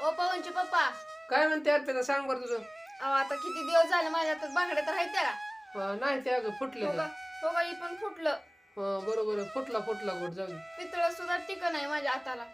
ओ पवनचे पप्पा. काय म्हणते अर्पिता सांग बरं तुझं. अहो आता किती दिवस झाले माझ्या हातात बांगड्या तर आहेत त्या का हा, नाही ते अगं फुटले हो का? हो का, ही पण फुटलं. बरोबर आहे. फुटला फुटला गोट जाऊ दे. पितळ सुद्धा टिक नाही माझ्या हाताला.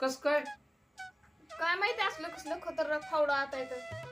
कस काय? काय माहिती असलं कसलं खतरनाक फावडा आता येतं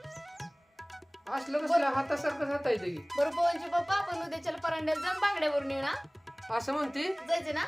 असलं कसलं हातासारखं हाता येतं की बरं पवनचे पप्पा आपण उद्याच्याला परांड्याला जाऊन बांगड्यावरून येऊ ना. असं म्हणते? जायचं ना?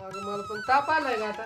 अगं मला पण ताप आलाय का आता.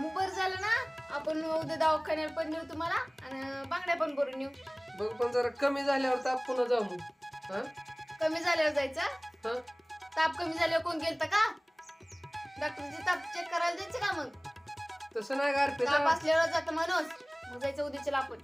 मग बरं झालं ना आपण उद्या दवाखान्याला पण नेऊ तुम्हाला आणि बांगड्या पण भरून येऊ बघ पण जरा कमी झाल्यावर ताप पुन्हा जाऊ मग. हा? कमी झाल्यावर जायचं? हा? ताप कमी झाल्यावर कोण गेलता का? डॉक्टरची ताप चेक करायला द्यायचं का मग? तसं नाही का ताप अर्पिता असल्यावर जातं माणूस. मग जायचं उद्याच्याला आपण.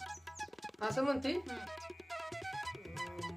असं म्हणते.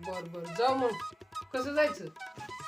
बर बर. जाऊ मग. कसं जायचं?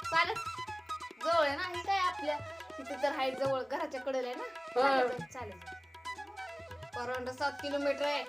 चालेल. जवळ आहे ना आपल्या तिथे तर आहे जवळ घराच्या कडेला आहे ना? हा. चालेल परांडा सात किलोमीटर आहे.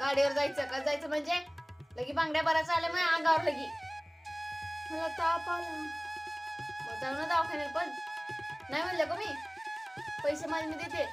गाडीवर जायचं का? जायचं म्हणजे लगी बांगड्या बऱ्याच आल्या मग अंगावर लगी. मला ताप आला मग जाऊ ना दवाखान्यात पण. नाही म्हणलं का मी? पैसे माझे मी देते.